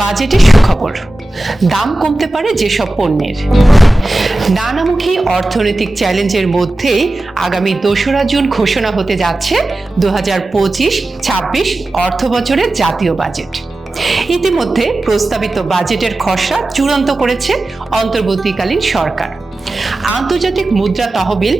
বাজেটে সুখবর। দাম কমতে পারে যেসব পণ্যের। নানামুখী অর্থনৈতিক চ্যালেঞ্জের মধ্যে আগামী দোসরা জুন ঘোষণা হতে যাচ্ছে দু হাজার পঁচিশ, ছাব্বিশ অর্থ বছরের জাতীয় বাজেট। ইতিমধ্যে প্রস্তাবিত বাজেটের খসড়া চূড়ান্ত করেছে অন্তর্বর্তীকালীন সরকার। আন্তর্জাতিক মুদ্রা তহবিল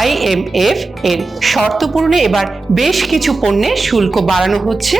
আইএমএফ এর শর্ত পূরণে এবার বেশ কিছু পণ্যে শুল্ক বাড়ানো হচ্ছে।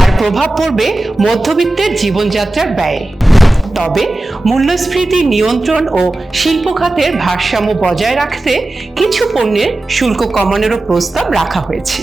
যার প্রভাব পড়বে মধ্যবিত্তের জীবনযাত্রার ব্যয়ে। তবে মূল্যস্ফীতি নিয়ন্ত্রণ ও শিল্প খাতের ভারসাম্য বজায় রাখতে কিছু পণ্যের শুল্ক কমানোরও প্রস্তাব রাখা হয়েছে।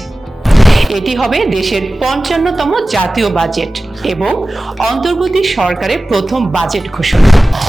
এটি হবে দেশের পঞ্চান্নতম জাতীয় বাজেট এবং অন্তর্বর্তী সরকারের প্রথম বাজেট ঘোষণা।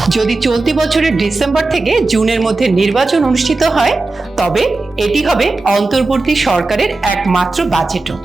যদি চলতি বছরের ডিসেম্বর থেকে জুনের মধ্যে নির্বাচন অনুষ্ঠিত হয়, তবে এটি হবে অন্তর্বর্তী সরকারের একমাত্র বাজেটও।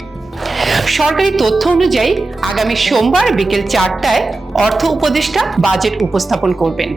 সরকারি তথ্য অনুযায়ী আগামী সোমবার বিকেল চারটায় অর্থ উপদেষ্টা বাজেট উপস্থাপন করবেন।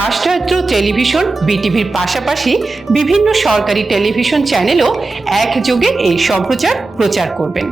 রাষ্ট্রায়ত্ত টেলিভিশন, বিটিভির পাশাপাশি বিভিন্ন সরকারি টেলিভিশন চ্যানেলও একযোগে এই সম্প্রচার প্রচার করবেন।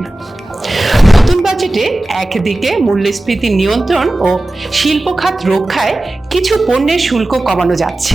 নতুন বাজেটে একদিকে মূল্যস্ফীতি নিয়ন্ত্রণ ও শিল্প খাত রক্ষায় কিছু পণ্যের শুল্ক কমানো যাচ্ছে।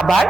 আবার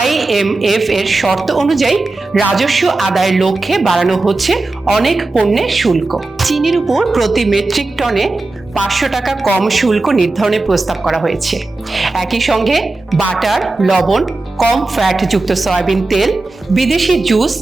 আইএমএফ এর শর্ত অনুযায়ী রাজস্ব আদায়ের লক্ষ্যে বাড়ানো হচ্ছে অনেক পণ্যের শুল্ক। চিনির উপর প্রতি মেট্রিক টনে পাঁচশো টাকা কম শুল্ক নির্ধারণের প্রস্তাব করা হয়েছে। একই সঙ্গে বাটার, লবণ, কম ফ্যাট যুক্ত সয়াবিন তেল, বিদেশি জুস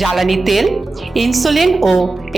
জ্বালানি তেল, ইনসুলিন ও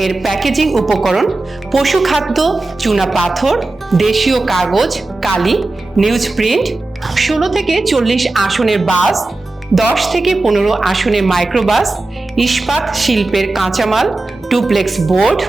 এর প্যাকেজিং উপকরণ, পশু খাদ্য, চুনা পাথর, দেশীয় কাগজ, কালি, নিউজ প্রিন্ট, ষোলো থেকে চল্লিশ আসনের বাস, দশ থেকে পনেরো আসনের মাইক্রোবাস, ইস্পাত শিল্পের কাঁচামাল duplex board,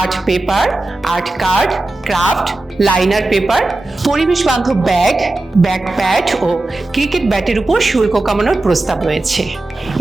art paper, art card, craft, liner paper, পরিবেশ বান্ধব ব্যাগ, ব্যাকপ্যাড ও ক্রিকেট ব্যাটের উপর শুল্ক কমানোর প্রস্তাব রয়েছে।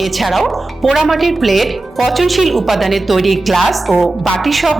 এছাড়াও পোড়ামাটির প্লেট, পচনশীল উপাদানের তৈরি গ্লাস ও বাটি সহ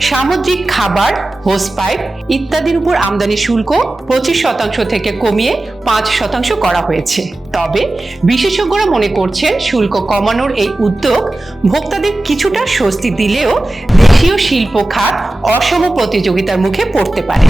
সামুদ্রিক খাবার, হোস পাইপ ইত্যাদির উপর আমদানি শুল্ক পঁচিশ শতাংশ থেকে কমিয়ে পাঁচ শতাংশ করা হয়েছে। তবে বিশেষজ্ঞরা মনে করছেন শুল্ক কমানোর এই উদ্যোগ ভোক্তাদের কিছুটা স্বস্তি দিলেও দেশীয় শিল্প খাত অসম প্রতিযোগিতার মুখে পড়তে পারে।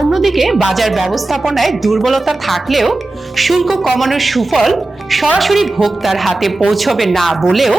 অন্যদিকে বাজার ব্যবস্থাপনায় দুর্বলতা থাকলেও শুল্ক কমানোর সুফল সরাসরি ভোক্তার হাতে পৌঁছবে না বলেও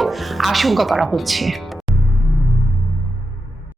আশঙ্কা করা হচ্ছে।